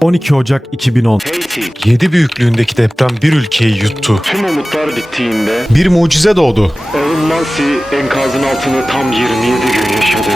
12 Ocak 2010 Haiti. 7 büyüklüğündeki deprem bir ülkeyi yuttu. Tüm umutlar bittiğinde Bir mucize doğdu. Evan Mansi enkazın altını tam 27 gün yaşadı.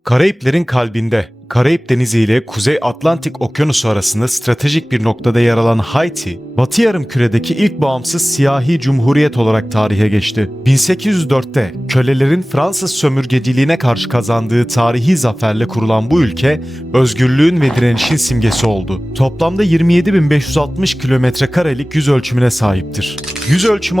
Karayiplerin kalbinde, Karayip Denizi ile Kuzey Atlantik Okyanusu arasında stratejik bir noktada yer alan Haiti, Batı Yarımküre'deki ilk bağımsız siyahi cumhuriyet olarak tarihe geçti. 1804'te kölelerin Fransız sömürgeciliğine karşı kazandığı tarihi zaferle kurulan bu ülke, özgürlüğün ve direnişin simgesi oldu. Toplamda 27.560 kilometre karelik yüz ölçümüne sahiptir. Yüz ölçümü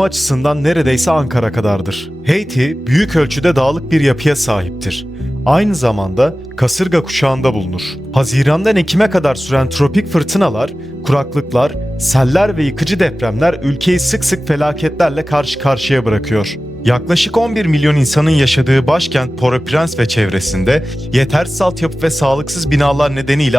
açısından neredeyse Ankara kadardır. Haiti, büyük ölçüde dağlık bir yapıya sahiptir. Aynı zamanda kasırga kuşağında bulunur. Hazirandan Ekim'e kadar süren tropik fırtınalar, kuraklıklar, seller ve yıkıcı depremler ülkeyi sık sık felaketlerle karşı karşıya bırakıyor. Yaklaşık 11 milyon insanın yaşadığı başkent Port-au-Prince ve çevresinde yetersiz altyapı ve sağlıksız binalar nedeniyle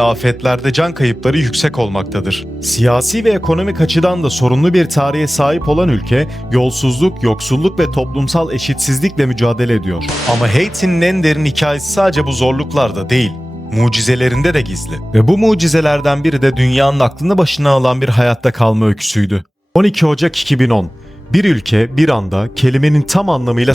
afetlerde can kayıpları yüksek olmaktadır. Siyasi ve ekonomik açıdan da sorunlu bir tarihe sahip olan ülke, yolsuzluk, yoksulluk ve toplumsal eşitsizlikle mücadele ediyor. Ama Haiti'nin en derin hikayesi sadece bu zorluklarda değil mucizelerinde de gizli. Ve bu mucizelerden biri de dünyanın aklını başına alan bir hayatta kalma öyküsüydü. 12 Ocak 2010 bir ülke bir anda kelimenin tam anlamıyla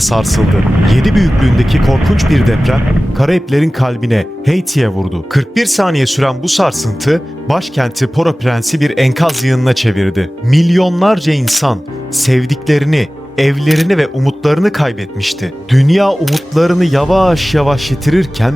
sarsıldı. 7 büyüklüğündeki korkunç bir deprem Karayiplerin kalbine Haiti'ye vurdu. 41 saniye süren bu sarsıntı başkenti Port-au-Prince'i bir enkaz yığınına çevirdi. Milyonlarca insan sevdiklerini, evlerini ve umutlarını kaybetmişti. Dünya umutlarını yavaş yavaş yitirirken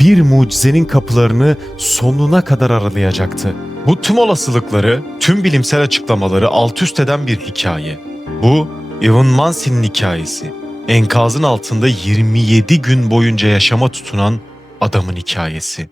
bir mucizenin kapılarını sonuna kadar aralayacaktı. Bu tüm olasılıkları, tüm bilimsel açıklamaları alt üst eden bir hikaye. Bu, Evan Mansi'nin hikayesi. Enkazın altında 27 gün boyunca yaşama tutunan adamın hikayesi.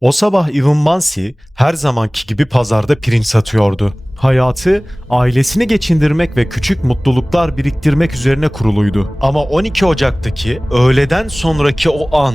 O sabah Evan Mansi her zamanki gibi pazarda pirinç satıyordu. Hayatı ailesini geçindirmek ve küçük mutluluklar biriktirmek üzerine kuruluydu. Ama 12 Ocak'taki öğleden sonraki o an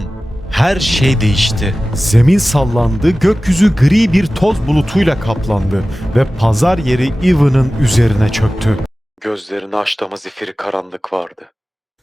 her şey değişti. Zemin sallandı, gökyüzü gri bir toz bulutuyla kaplandı ve pazar yeri Evan'ın üzerine çöktü. Gözlerini açtığımız zifiri karanlık vardı.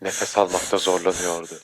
Nefes almakta zorlanıyordu.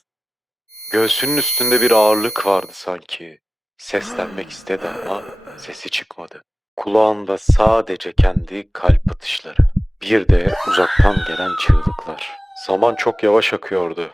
Göğsünün üstünde bir ağırlık vardı sanki. Seslenmek istedi ama sesi çıkmadı. Kulağında sadece kendi kalp atışları. Bir de uzaktan gelen çığlıklar. Zaman çok yavaş akıyordu.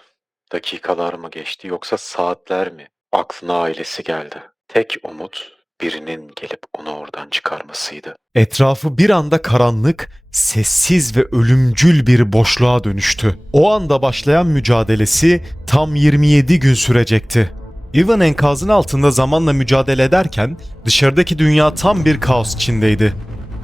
Dakikalar mı geçti yoksa saatler mi? Aklına ailesi geldi. Tek umut birinin gelip onu oradan çıkarmasıydı. Etrafı bir anda karanlık, sessiz ve ölümcül bir boşluğa dönüştü. O anda başlayan mücadelesi tam 27 gün sürecekti. Ivan enkazın altında zamanla mücadele ederken dışarıdaki dünya tam bir kaos içindeydi.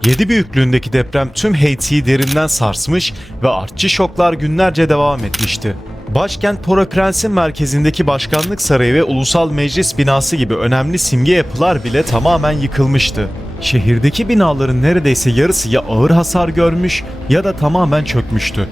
7 büyüklüğündeki deprem tüm Haiti'yi derinden sarsmış ve artçı şoklar günlerce devam etmişti. Başkent Port-au-Prince'in merkezindeki başkanlık sarayı ve ulusal meclis binası gibi önemli simge yapılar bile tamamen yıkılmıştı. Şehirdeki binaların neredeyse yarısı ya ağır hasar görmüş ya da tamamen çökmüştü.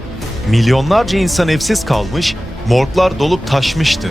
Milyonlarca insan evsiz kalmış, morglar dolup taşmıştı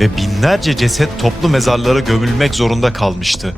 ve binlerce ceset toplu mezarlara gömülmek zorunda kalmıştı.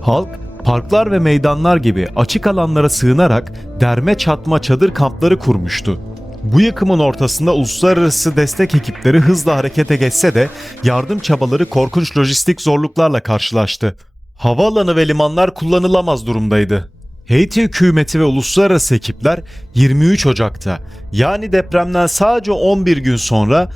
Halk parklar ve meydanlar gibi açık alanlara sığınarak derme çatma çadır kampları kurmuştu. Bu yıkımın ortasında uluslararası destek ekipleri hızla harekete geçse de yardım çabaları korkunç lojistik zorluklarla karşılaştı. Havaalanı ve limanlar kullanılamaz durumdaydı. Haiti hükümeti ve uluslararası ekipler 23 Ocak'ta yani depremden sadece 11 gün sonra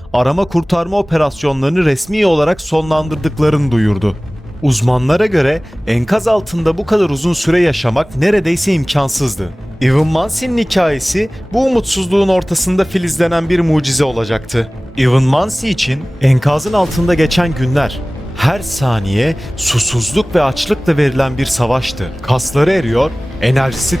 arama kurtarma operasyonlarını resmi olarak sonlandırdıklarını duyurdu. Uzmanlara göre enkaz altında bu kadar uzun süre yaşamak neredeyse imkansızdı. Evan Mansi'nin hikayesi bu umutsuzluğun ortasında filizlenen bir mucize olacaktı. Evan Mansi için enkazın altında geçen günler her saniye susuzluk ve açlıkla verilen bir savaştı. Kasları eriyor, enerjisi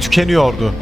tükeniyordu.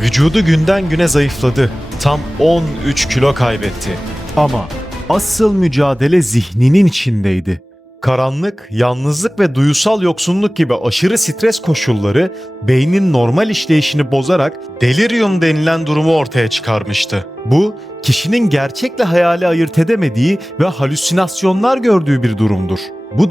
Vücudu günden güne zayıfladı. Tam 13 kilo kaybetti. Ama asıl mücadele zihninin içindeydi. Karanlık, yalnızlık ve duysal yoksunluk gibi aşırı stres koşulları beynin normal işleyişini bozarak delirium denilen durumu ortaya çıkarmıştı. Bu, kişinin gerçekle hayali ayırt edemediği ve halüsinasyonlar gördüğü bir durumdur. Bu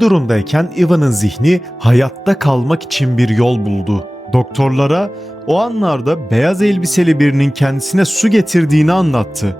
durumdayken Ivan'ın zihni hayatta kalmak için bir yol buldu. Doktorlara o anlarda beyaz elbiseli birinin kendisine su getirdiğini anlattı.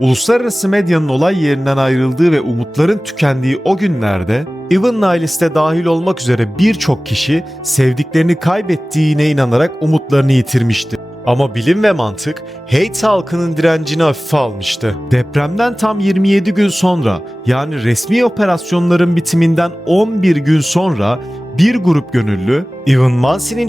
Uluslararası medyanın olay yerinden ayrıldığı ve umutların tükendiği o günlerde Evan'ın ailesi de dahil olmak üzere birçok kişi sevdiklerini kaybettiğine inanarak umutlarını yitirmişti. Ama bilim ve mantık Haiti halkının direncini hafife almıştı. Depremden tam 27 gün sonra yani resmi operasyonların bitiminden 11 gün sonra bir grup gönüllü Evan Mansi'nin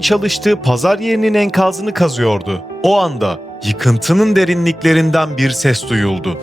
çalıştığı pazar yerinin enkazını kazıyordu. O anda yıkıntının derinliklerinden bir ses duyuldu.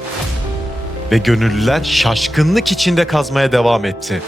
Ve gönüllüler şaşkınlık içinde kazmaya devam etti.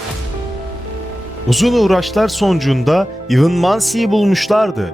Uzun uğraşlar sonucunda Evan Mansi'yi bulmuşlardı.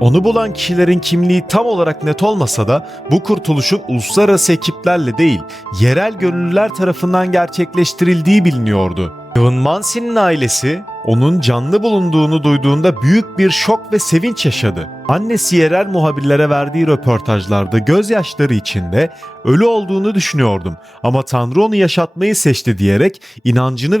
Onu bulan kişilerin kimliği tam olarak net olmasa da bu kurtuluşun uluslararası ekiplerle değil, yerel gönüllüler tarafından gerçekleştirildiği biliniyordu. Evan Mansi'nin ailesi onun canlı bulunduğunu duyduğunda büyük bir şok ve sevinç yaşadı. Annesi yerel muhabirlere verdiği röportajlarda gözyaşları içinde ölü olduğunu düşünüyordum ama Tanrı onu yaşatmayı seçti diyerek inancını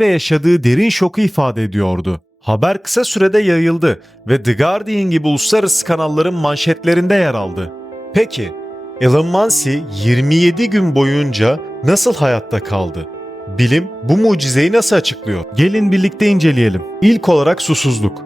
ve yaşadığı derin şoku ifade ediyordu. Haber kısa sürede yayıldı ve The Guardian gibi uluslararası kanalların manşetlerinde yer aldı. Peki, Elon Mansi 27 gün boyunca nasıl hayatta kaldı? Bilim bu mucizeyi nasıl açıklıyor? Gelin birlikte inceleyelim. İlk olarak susuzluk.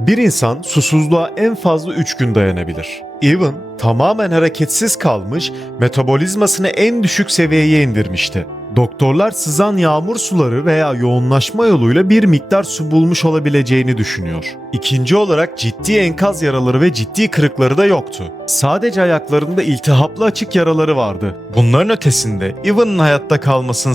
Bir insan susuzluğa en fazla 3 gün dayanabilir. Evan tamamen hareketsiz kalmış, metabolizmasını en düşük seviyeye indirmişti. Doktorlar sızan yağmur suları veya yoğunlaşma yoluyla bir miktar su bulmuş olabileceğini düşünüyor. İkinci olarak ciddi enkaz yaraları ve ciddi kırıkları da yoktu. Sadece ayaklarında iltihaplı açık yaraları vardı. Bunların ötesinde Evan'ın hayatta kalmasını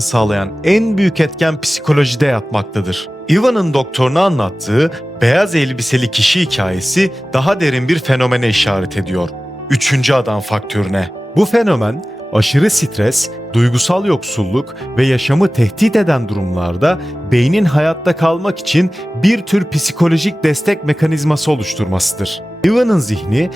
sağlayan en büyük etken psikolojide yatmaktadır. Evan'ın doktoruna anlattığı beyaz elbiseli kişi hikayesi daha derin bir fenomene işaret ediyor. Üçüncü adam faktörüne. Bu fenomen aşırı stres, duygusal yoksulluk ve yaşamı tehdit eden durumlarda beynin hayatta kalmak için bir tür psikolojik destek mekanizması oluşturmasıdır. Evan'ın zihni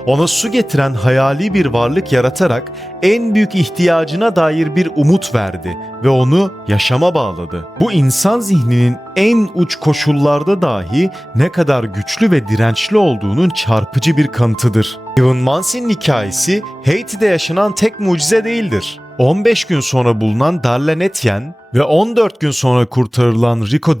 ona su getiren hayali bir varlık yaratarak en büyük ihtiyacına dair bir umut verdi ve onu yaşama bağladı. Bu insan zihninin en uç koşullarda dahi ne kadar güçlü ve dirençli olduğunun çarpıcı bir kanıtıdır. Evan Mansi'nin hikayesi Haiti'de yaşanan tek mucize değildir. 15 gün sonra bulunan Darlene Etienne ve 14 gün sonra kurtarılan Rico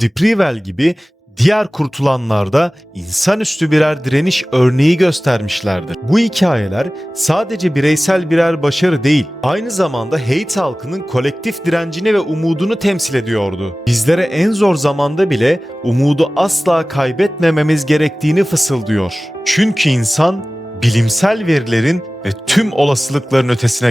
Diprivel gibi diğer kurtulanlar da insanüstü birer direniş örneği göstermişlerdir. Bu hikayeler sadece bireysel birer başarı değil, aynı zamanda Haiti halkının kolektif direncini ve umudunu temsil ediyordu. Bizlere en zor zamanda bile umudu asla kaybetmememiz gerektiğini fısıldıyor. Çünkü insan bilimsel verilerin ve tüm olasılıkların ötesine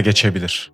geçebilir.